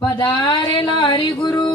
પધારેલા હરિગુરુ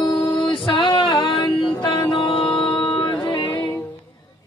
સંતનો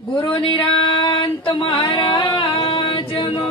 ગુરુ નિરાંત મહારાજનો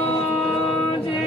જય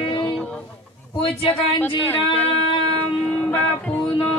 પૂજ્ય કાંજીરામ બાપુનો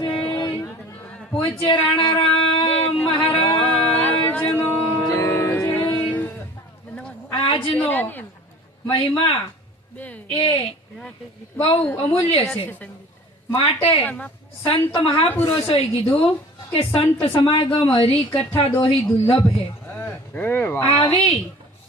જય પૂજ્ય રાણારામ મહારાજનો આજનો મહિમા એ બહુ અમૂલ્ય છે. માટે સંત મહાપુરુષોએ કીધું કે સંત સમાગમ હરિ કથા દોહી દુર્લભ હે. આવી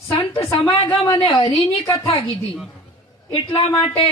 સંત સમાગમ અને હરિની કથા કીધી. એટલા માટે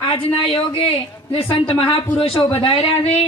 આજના યોગે જે સંત મહાપુરુષો વધાર્યા છે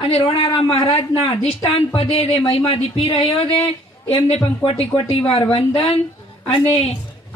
અને રોણારામ મહારાજના દિષ્ટાંત પદે જે મહિમા દીપી રહ્યો છે. એમને પણ કોટી કોટી વાર વંદન. અને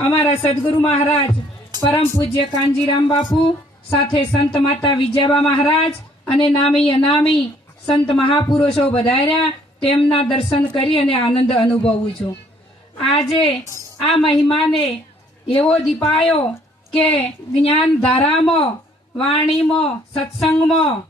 અમારા સદગુરુ મહારાજ પરમ પૂજ્ય કાનજીરામ બાપુ સાથે સંત માતા વિજયાબા મહારાજ અને નામી અનામી સંત મહાપુરુષો વધાર્યા તેમના દર્શન કરી અને આનંદ અનુભવું છું. આજે આ મહિમાને એવો દીપાયો કે જ્ઞાન ધારામાં વાણીમાં, સત્સંગમાં,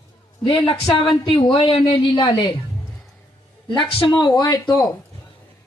જે લક્ષાવંતી હોય અને લીલા લે લક્ષમાં હોય તો.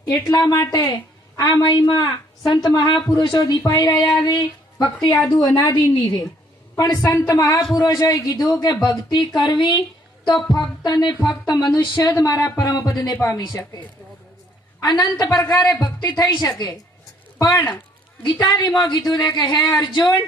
એટલા માટે આ મહિમા સંત મહાપુરુષો દીપાઈ રહ્યા છે, ભક્તિ આદુ અનાદિની છે. પણ સંત મહાપુરુષોએ કીધું કે ભક્તિ કરવી તો ફક્ત ને ફક્ત મનુષ્ય જ મારા પરમપદને પામી શકે. અનંત પ્રકારે ભક્તિ થઈ શકે. પણ ગીતાજીમાં કીધું છે કે, હે અર્જુન,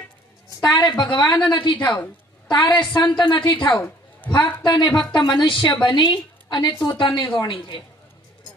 તારે ભગવાન નથી થવું, તારે સંત નથી થવું. ફક્ત ને ફક્ત મનુષ્ય બની અને તું તને ગોણી છે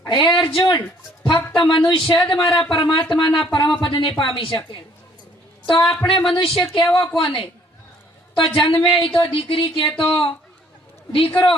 હે અર્જુન, ફક્ત મનુષ્ય જ મારા પરમાત્માના પરમપદને પામી શકે. તો આપણે મનુષ્ય કેવો કોને? તો જન્મે તો દીકરી કેતો દીકરો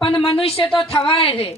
પણ મનુષ્ય તો થવાય છે.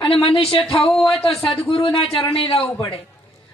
અને મનુષ્ય થવું હોય તો સદગુરુના ચરણે જવું પડે.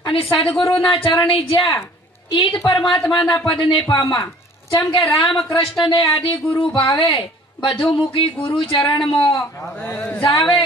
અને સદગુરુના ચરણે જ્યાં ઈ જ પરમાત્માના પદને પામા. જેમ કે રામ કૃષ્ણને આદિ ગુરુ ભાવે બધું મૂકી ગુરુ ચરણમાં જાવે.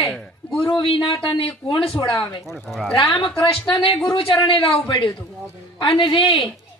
ગુરુ વિના તને કોણ છોડાવે? રામ કૃષ્ણને ગુરુ ચરણે લાવવું પડ્યું હતું. અને જે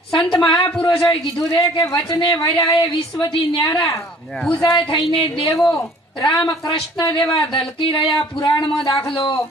સંત મહાપુરુષોએ કીધું છે કે વચને વર્યાએ વિશ્વથી ન્યારા. પૂજા થઈને દેવો. રામ કૃષ્ણ દેવા ધલકી રહ્યા પુરાણમાં દાખલો.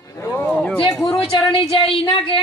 જે. ગુરુ ચરણી જાય ઈ ના કે?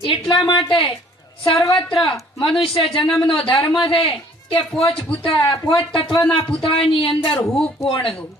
એટલા માટે સર્વત્ર મનુષ્ય જન્મનો ધર્મ છે કે પોચ પુતળા પોચ તત્વના પુતળાની અંદર હું કોણ હું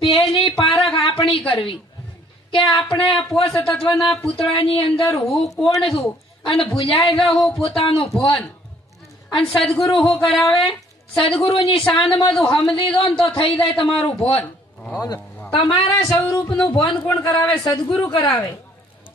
પહેલી પારખ આપણી કરવી. કે આપણે આ પોષ તત્વના પુતળાની અંદર હું કોણ છું? અને ભૂલાય ન હું પોતાનું ભોન. અને સદગુરુ હું કરાવે? સદગુરુની શાનમાં તું હમદી દો ને તો થઈ જાય તમારું ભોન. તમારા સ્વરૂપનું ભોન કોણ કરાવે? સદગુરુ કરાવે.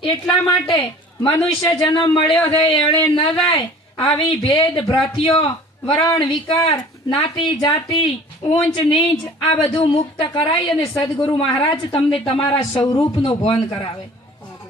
એટલા માટે મનુષ્ય જન્મ મળ્યો છે એળે ન જાય આવી ભેદ ભ્રતિઓ વરણ વિકાર નાતી જાતિ ઊંચ નીચ આ બધું મુક્ત કરાય અને સદગુરુ મહારાજ તમને તમારા સ્વરૂપનું ભોન કરાવે.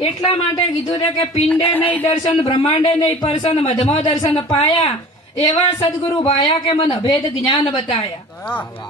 એટલા માટે કીધું છે કે પિંડે નહીં દર્શન બ્રહ્માંડે નહીં પરસન મધમો દર્શન પાયા. એવા સદગુરુ ભાયા કે મને અભેદ જ્ઞાન બતાયા.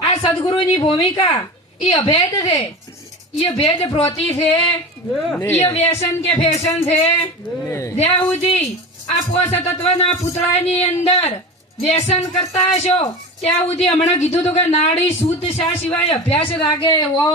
આ સદગુરુની ભૂમિકા એ અભેદ છે. એ ભેદ પ્રોતિ છે. એ વ્યસન કે ફેશન છે. સુધી આ પોષ તત્વના પુતળાની અંદર વ્યસન કરતા હશો ત્યાં સુધી હમણાં કીધું હતું કે નાડી શુદ્ધ શા સિવાય અભ્યાસ રાગે એવો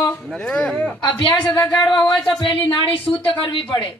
અભ્યાસ રગાડવા હોય તો પેલી નાડી શુદ્ધ કરવી પડે.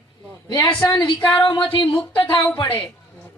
વ્યસન વિકારોમાંથી મુક્ત થવું પડે.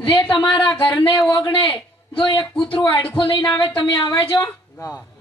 જે તમારા ઘરને ઓગણે જો એક કૂતરું આડખું લઈને આવે તમે આવાજો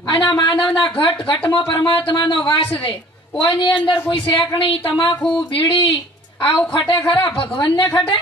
અને માનવના ઘટ ઘટમાં પરમાત્માનો વાસ રે ઓની અંદર કોઈ શેકણી તમાકુ બીડી આવું ખટે ખરા ભગવાનને ખટે?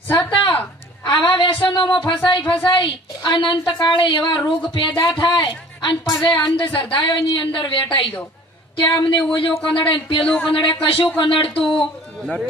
સતત આવા વ્યસનોમાં ફસાઈ ફસાઈ અનંત કાળે એવા રોગ પેદા થાય અને પછી અંધશ્રદ્ધાઓની અંદર વેટાઈ દો. કે અમને ઓજો કનડે પેલું કનડે કશું કનડતું.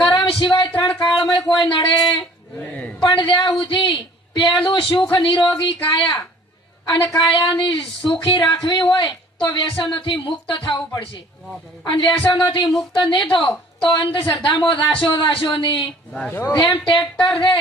કરમ સિવાય ત્રણ કાળમાં કોઈ નડે. પણ જ્યાં સુધી પેલું સુખ નિરોગી કાયા. અને કાયાની સુખી રાખવી હોય તો વ્યસનોથી મુક્ત થવું પડશે. અને વ્યસનોથી મુક્ત નહીં થો તો અંધશ્રદ્ધામાં રાશો રાશો. ની જેમ ટ્રેક્ટર છે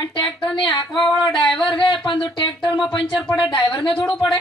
અને ટ્રેક્ટર ને આંકવા વાળો ડ્રાઈવર છે પણ ટ્રેક્ટરમાં પંચર પડે ડ્રાઈવર ને થોડું પડે.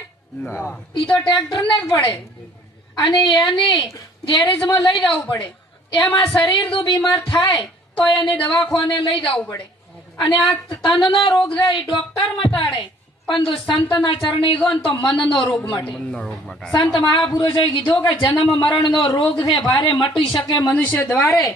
ઈ તો ટ્રેક્ટર ને જ પડે. અને એની ગેરેજમાં લઈ જવું પડે. એમાં શરીરનું બીમાર થાય તો એને દવાખાને લઈ જવું પડે. અને આ તનનો રોગ છે એ ડોક્ટર મટાડે પણ જો સંતના ચરણે ગો તો તો મનનો રોગ મટે. સંત મહાપુરુષોએ કીધું કે જન્મ મરણ નો રોગ ને ભારે મટી શકે મનુષ્ય દ્વારે.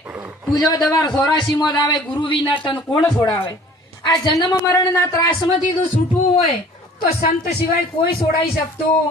પૂજો દ્વાર સોરાશીમાં આવે ગુરુ વિના તન કોણ છોડાવે? આ જન્મ મરણના ત્રાસમાંથી તું છૂટવું હોય તો સંત સિવાય કોઈ છોડાઈ શકતું.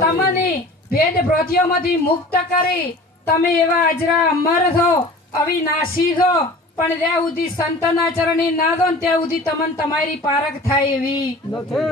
તમને ભેદ ભ્રોતિઓમાંથી મુક્ત કરી તમે એવા અજરા અમર થો અવિનાશી થો પણ જ્યાં સુધી સંતના ચરણે ના દો ને ત્યાં સુધી તમને તમારી પારખ થાય એવી.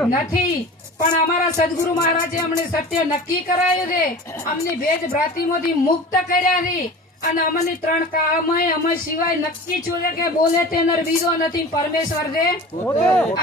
નથી. પણ અમારા સદગુરુ મહારાજે અમને સત્ય નક્કી કરાયું છે. અમને ભેદ ભ્રાતિમાંથી મુક્ત કર્યા છે. અને અમને ત્રણ કાળમાં અમે સિવાય નક્કી છું કે બોલે તે બીજો નથી પરમેશ્વર દે.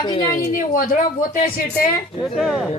અજ્ઞાની ઓધળો ગોતે સેટે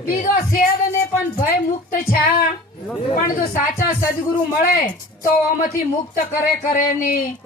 બીજો શેર ને પણ ભય મુક્ત છે. પણ જો સાચા સદગુરુ મળે તો આમાંથી મુક્ત કરે કરે ની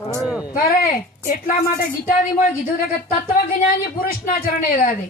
કરે. એટલા માટે ગીતાજીમાં કીધું છે કે તત્વજ્ઞાની પુરુષના ચરણે રાધે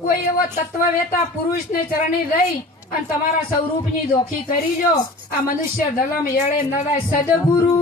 કોઈ એવો તત્વવેતા પુરુષને ચરણે રહી અને તમારા સ્વરૂપની દોખી કરીજો આ મનુષ્ય દલમ એળે નડાય સદગુરુ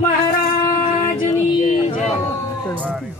મહારાજની